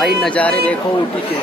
भाई नज़ारे देखो ऊटी के।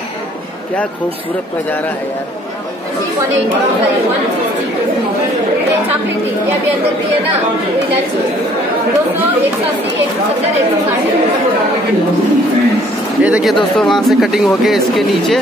क्या खूबसूरत नज़ारा है यार। ये देखिए दोस्तों, वहाँ से कटिंग होके इसके नीचे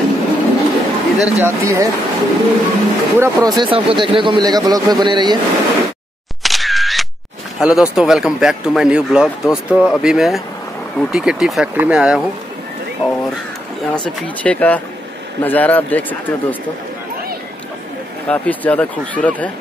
इधर जाती है। पूरा प्रोसेस आपको देखने को मिलेगा ब्लॉग में बने रहिए। हेलो दोस्तों welcome back to my new blog दोस्तों, अभी मैं ऊटी के टी फैक्ट्री में आया हूँ। और यहाँ से पीछे का नज़ारा आप देख सकते हो दोस्तों। काफ़ी ज़्यादा खूबसूरत है।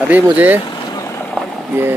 अभी मुझे ये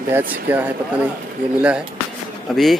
बैच क्या है पता नहीं, ये मिला है। अभी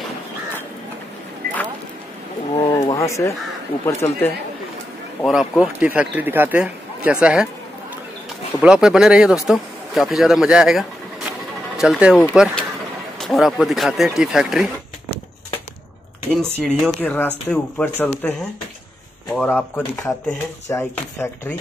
वो वहाँ से ऊपर चलते हैं और आपको टी फैक्ट्री दिखाते हैं कैसा है। तो ब्लॉग पे बने रहिए दोस्तों, काफ़ी ज़्यादा मज़ा आएगा। चलते हैं ऊपर और आपको दिखाते हैं टी फैक्ट्री। इन सीढ़ियों के रास्ते ऊपर चलते हैं और आपको दिखाते हैं चाय की फैक्ट्री।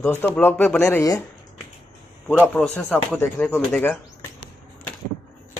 दोस्तों, ब्लॉग पे बने रहिए। पूरा प्रोसेस आपको देखने को मिलेगा।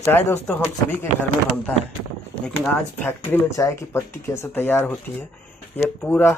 चाय दोस्तों, हम सभी के घर में बनता है, लेकिन आज फैक्ट्री में चाय की पत्ती कैसे तैयार होती है, ये पूरा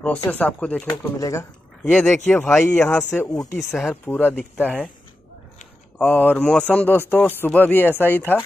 प्रोसेस आपको देखने को मिलेगा। ये देखिए भाई, यहाँ से ऊटी शहर पूरा दिखता है। और मौसम दोस्तों, सुबह भी ऐसा ही था।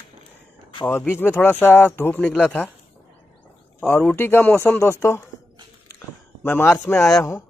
और बीच में थोड़ा सा धूप निकला था। और ऊटी का मौसम दोस्तों, मैं मार्च में आया हूँ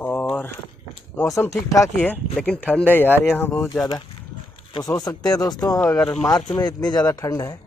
और मौसम ठीक ठाक ही है, लेकिन ठंड है यार यहाँ बहुत ज़्यादा। तो सोच सकते हैं दोस्तों, अगर मार्च में इतनी ज़्यादा ठंड है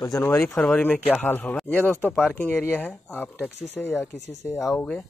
तो जनवरी, फरवरी में क्या हाल होगा? ये दोस्तों पार्किंग एरिया है। आप टैक्सी से या किसी से आओगे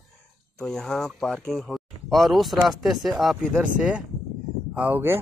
तो यहाँ पार्किंग होगी और उस रास्ते से आप इधर से आओगे।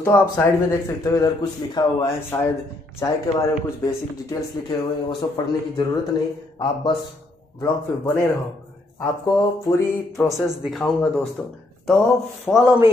दोस्तों, आप साइड में देख सकते हो, इधर कुछ लिखा हुआ है, शायद चाय के बारे में कुछ बेसिक डिटेल्स लिखे हुए हैं, वो सब पढ़ने की ज़रूरत नहीं। आप बस ब्लॉग पे बने रहो। आपको पूरी प्रोसेस दिखाऊँगा दोस्तों। तो फॉलो मी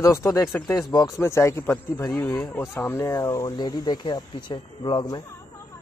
दोस्तों देख सकते हैं, इस बॉक्स में चाय की पत्ती भरी हुई है। वो सामने, वो लेडी देखे आप पीछे ब्लॉग में।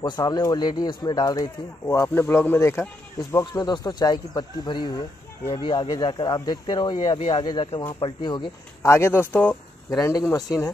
वो सामने वो लेडी इसमें डाल रही थी। वो आपने ब्लॉग में देखा। इस बॉक्स में दोस्तों चाय की पत्ती भरी हुई है। ये अभी आगे जाकर, आप देखते रहो, ये अभी आगे जाकर वहाँ पलटी होगी। आगे दोस्तों ग्राइंडिंग मशीन है,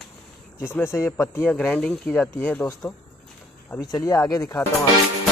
जिसमें से ये पत्तियाँ ग्राइंडिंग की जाती है दोस्तों। अभी चलिए आगे दिखाता हूँ आपको।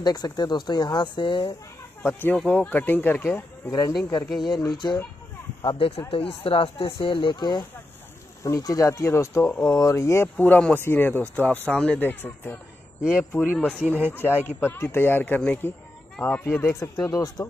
देख सकते हैं दोस्तों, यहाँ से पत्तियों को कटिंग करके ग्राइंडिंग करके ये नीचे, आप देख सकते हो, इस रास्ते से लेके नीचे जाती है दोस्तों, और ये पूरा मशीन है दोस्तों, आप सामने देख सकते हो। ये पूरी मशीन है चाय की पत्ती तैयार करने की। आप ये देख सकते हो दोस्तों,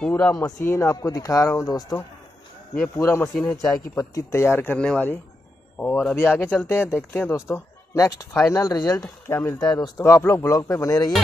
पूरा मशीन आपको दिखा रहा हूँ दोस्तों। ये पूरा मशीन है चाय की पत्ती तैयार करने वाली। और अभी आगे चलते हैं, देखते हैं दोस्तों। नेक्स्ट फाइनल रिज़ल्ट क्या मिलता है दोस्तों? तो आप लोग ब्लॉग पे बने रहिए।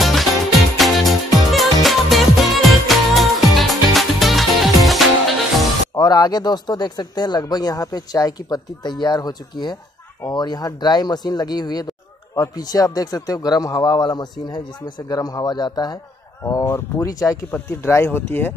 और आगे दोस्तों देख सकते हैं, लगभग यहाँ पे चाय की पत्ती तैयार हो चुकी है और यहाँ ड्राई मशीन लगी हुई है। और पीछे आप देख सकते हो, गर्म हवा वाला मशीन है, जिसमें से गर्म हवा जाता है और पूरी चाय की पत्ती ड्राई होती है।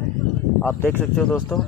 आप देख सकते हो दोस्तों।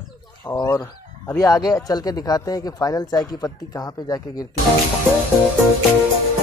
और अभी आगे चल के दिखाते हैं कि फाइनल चाय की पत्ती कहाँ पे जाके गिरती है।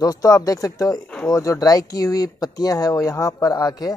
दोस्तों, आप देख सकते हो, वो जो ड्राई की हुई पत्तियाँ हैं, वो यहाँ पर आके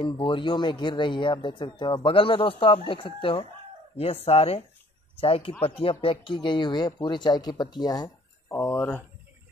इन बोरियों में गिर रही है, आप देख सकते हो। बगल में दोस्तों, आप देख सकते हो, ये सारे चाय की पत्तियाँ पैक की गई हुई है, पूरी चाय की पत्तियाँ हैं। और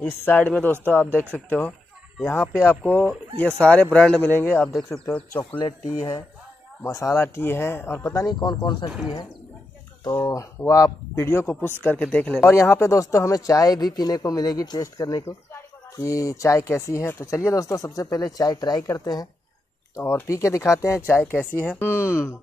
इस साइड में दोस्तों, आप देख सकते हो, यहाँ पे आपको ये सारे ब्रांड मिलेंगे। आप देख सकते हो, चॉकलेट टी है मसाला टी है और पता नहीं कौन कौन सा टी है। तो वो आप वीडियो को पुश करके देख लें और यहाँ पे दोस्तों हमें चाय भी पीने को मिलेगी टेस्ट करने को कि चाय कैसी है। तो चलिए दोस्तों, सबसे पहले चाय ट्राई करते हैं। और पी के दिखाते हैं चाय कैसी है। हम्म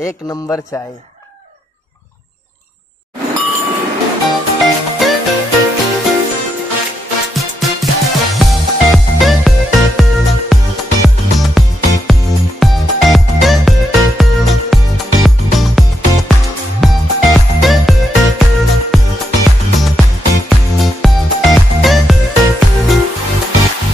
एक नंबर चाय।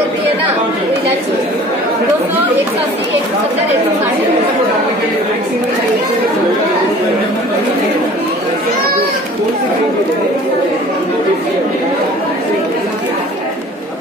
है ना दो सौ एक सौ अस्सी, एक सौ सत्तर, एक सौ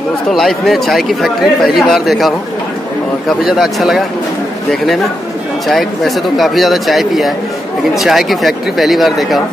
दोस्तों लाइफ में चाय की फैक्ट्री पहली बार देखा हूँ, और काफ़ी ज़्यादा अच्छा लगा देखने में। चाय, वैसे तो काफ़ी ज़्यादा चाय पिया है, लेकिन चाय की फैक्ट्री पहली बार देखा हूँ।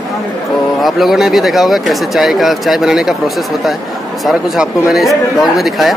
तो आप लोगों ने भी देखा होगा कैसे चाय का, चाय बनाने का प्रोसेस होता है। सारा कुछ आपको मैंने इस ब्लॉग में दिखाया।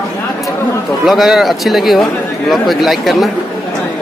तो ब्लॉग अगर अच्छी लगी हो ब्लॉग को एक लाइक करना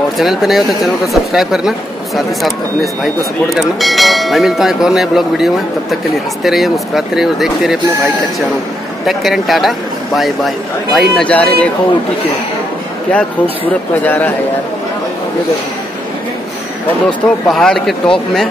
और चैनल पे नहीं हो तो चैनल को सब्सक्राइब करना। साथ ही साथ अपने इस भाई को सपोर्ट करना। मैं मिलता हूँ एक और नए ब्लॉग वीडियो में। तब तक के लिए हँसते रहिए, मुस्कुराते रहिए और देखते रहिए अपने भाई का चैनल टेक करें टाटा बाय बाय भाई, नज़ारे देखो ऊटी के। क्या खूबसूरत नज़ारा है यार। ये देखो। और दोस्तों, पहाड़ के टॉप में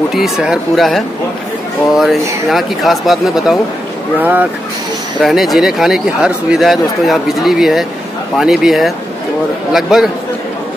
ऊटी शहर पूरा है। और यहाँ की खास बात मैं बताऊँ, यहाँ रहने जीने खाने की हर सुविधा है दोस्तों, यहाँ बिजली भी है, पानी भी है, और लगभग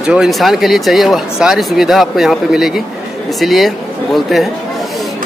जो इंसान के लिए चाहिए वह सारी सुविधा आपको यहाँ पे मिलेगी। इसीलिए बोलते हैं,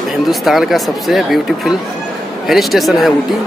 हिंदुस्तान का सबसे ब्यूटीफुल हिल स्टेशन है ऊटी।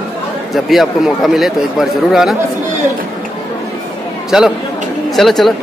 जब भी आपको मौका मिले तो एक बार ज़रूर आना। चलो चलो चलो।